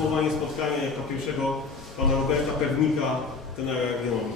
podsumowanie spotkania jako pierwszego pana Roberta Pewnika, Legionowi.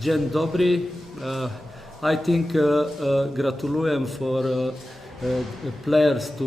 Dzień dobry. Uh, I think uh, uh, gratuluję for uh, uh, players to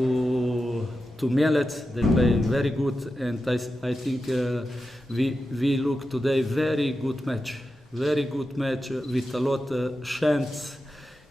to Mielec. They play very good, and I, I think uh, we we look today very good match, very good match with a lot chance.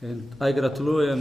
And I gratuluję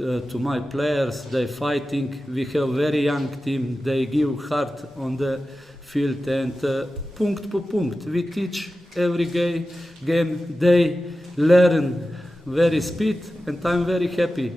uh, to my players. They fighting. We have very young team. They give heart on the field and uh, punkt po punkt. We teach every game, game they learn very speed and I'm very happy.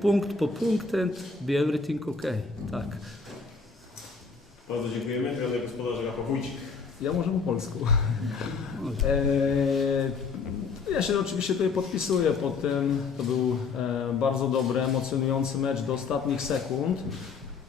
Punkt po punkt and be everything okay. Tak. Bardzo dziękujemy. Rafał Wójcik. Ja może po polsku. Eee, Ja się oczywiście tutaj podpisuję pod tym. To był e, bardzo dobry, emocjonujący mecz do ostatnich sekund.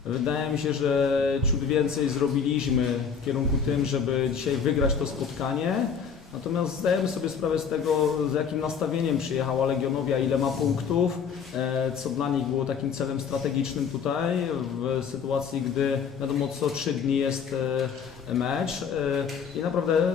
Wydaje mi się, że ciut więcej zrobiliśmy w kierunku tym, żeby dzisiaj wygrać to spotkanie. Natomiast zdajemy sobie sprawę z tego, z jakim nastawieniem przyjechała Legionowia, ile ma punktów, e, co dla nich było takim celem strategicznym tutaj, w sytuacji, gdy wiadomo co trzy dni jest e, mecz e, i naprawdę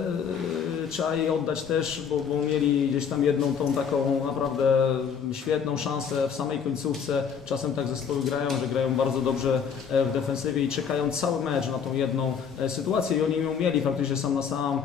trzeba jej oddać też, bo, bo mieli gdzieś tam jedną tą taką naprawdę świetną szansę w samej końcówce. Czasem tak zespoły grają, że grają bardzo dobrze w defensywie i czekają cały mecz na tą jedną sytuację i oni ją mieli faktycznie sam na sam.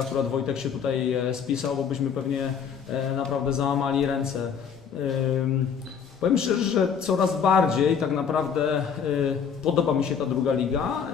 Akurat Wojtek się tutaj e, spisał, bo byśmy pewnie e, naprawdę załamali ręce. Powiem szczerze, że coraz bardziej tak naprawdę y, podoba mi się ta druga liga.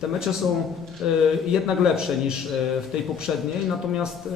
Te mecze są jednak lepsze niż w tej poprzedniej, natomiast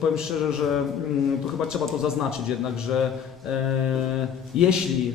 powiem szczerze, że mm, tu chyba trzeba to zaznaczyć jednak, że e, jeśli e,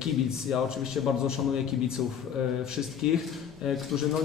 kibic, ja oczywiście bardzo szanuję kibiców e, wszystkich, e, którzy no,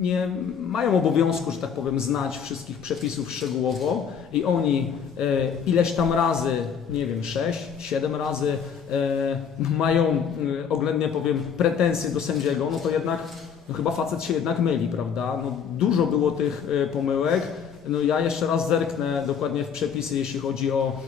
nie mają obowiązku, że tak powiem, znać wszystkich przepisów szczegółowo i oni e, ileś tam razy, nie wiem, 6, 7 razy e, mają, e, oględnie powiem, pretensje do sędziego, no to jednak no chyba facet się jednak myli, prawda? No, dużo było tych e, pomyłek. No ja jeszcze raz zerknę dokładnie w przepisy, jeśli chodzi o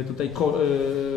e, tutaj ko,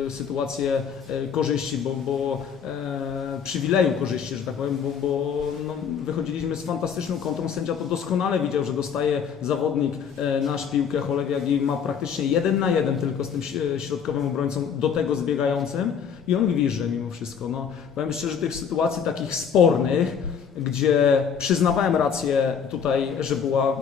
e, sytuację e, korzyści, bo, bo e, przywileju korzyści, że tak powiem, bo, bo no, wychodziliśmy z fantastyczną kontrą. Sędzia to doskonale widział, że dostaje zawodnik e, nasz piłkę Cholewiak i ma praktycznie jeden na jeden tylko z tym ś- środkowym obrońcą, do tego zbiegającym i on gwizdże mimo wszystko. No, powiem szczerze, tych sytuacji takich spornych, gdzie przyznawałem rację tutaj, że była,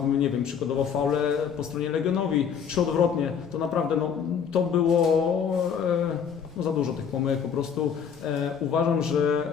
nie wiem, przykładowo faule po stronie Legionowi, czy odwrotnie, to naprawdę no, to było e, no, za dużo tych pomyłek po prostu. E, uważam, że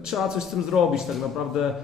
e, trzeba coś z tym zrobić, tak naprawdę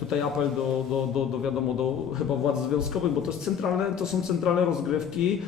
tutaj apel do, do, do, do wiadomo, do chyba władz związkowych, bo to, jest centralne, to są centralne rozgrywki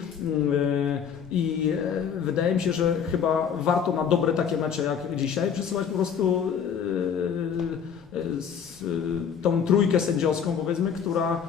e, i wydaje mi się, że chyba warto na dobre takie mecze jak dzisiaj przesyłać po prostu tą trójkę sędziowską powiedzmy, która,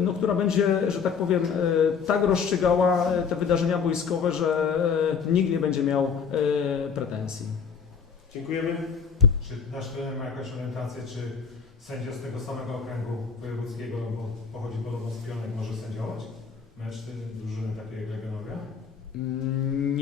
no, która będzie, że tak powiem, e, tak rozstrzygała e, te wydarzenia wojskowe, że e, nikt nie będzie miał e, pretensji. Dziękujemy. Czy nasz trener ma jakąś orientację, czy sędzia z tego samego okręgu wojewódzkiego, bo pochodzi podobno z Pionek, może sędziować mecz tej drużyny takiej jak Legionowia? Mm,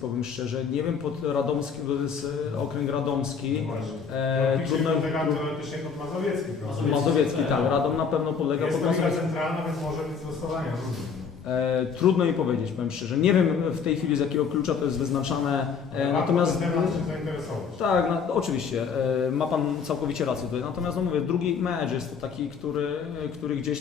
Powiem szczerze. Nie wiem pod Radomski, bo to jest e, okręg radomski. No. E, No, trudno, podlega teoretycznie pod Mazowiecki? Mazowiecki, tak. Radom na pewno podlega Jest pod to liga Mazowiecki. centralna, więc może być losowania różne. E, trudno mi powiedzieć, powiem szczerze. Nie wiem w tej chwili z jakiego klucza to jest wyznaczone. E, natomiast... Temat się zainteresować. tak, no, oczywiście, e, ma Pan całkowicie rację tutaj. Natomiast no mówię, drugi mecz jest to taki, który, który gdzieś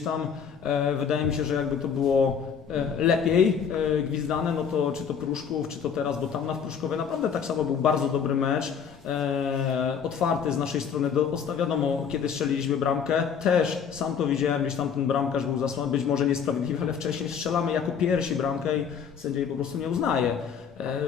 tam e, wydaje mi się, że jakby to było e, lepiej e, gwizdane, no to czy to Pruszków, czy to teraz, bo tam na Pruszkowie naprawdę tak samo był bardzo dobry mecz, e, otwarty z naszej strony. Do, osta- wiadomo, kiedy strzeliliśmy bramkę, też sam to widziałem, gdzieś tam ten bramkarz był zasłony, być może niesprawiedliwy, ale wcześniej strzelamy jako pierwsi bramkę i sędzia jej po prostu nie uznaje. E,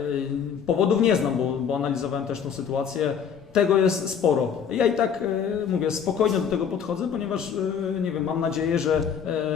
Powodów nie znam, bo, bo analizowałem też tą sytuację. Tego jest sporo. Ja i tak e, mówię, spokojnie do tego podchodzę, ponieważ e, nie wiem, mam nadzieję, że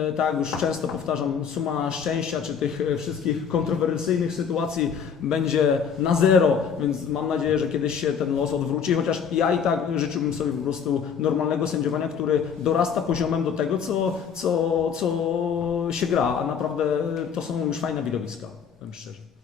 e, tak już często powtarzam, suma szczęścia czy tych wszystkich kontrowersyjnych sytuacji będzie na zero, więc mam nadzieję, że kiedyś się ten los odwróci, chociaż ja i tak życzyłbym sobie po prostu normalnego sędziowania, który dorasta poziomem do tego, co, co, co się gra, a naprawdę to są już fajne widowiska, powiem szczerze.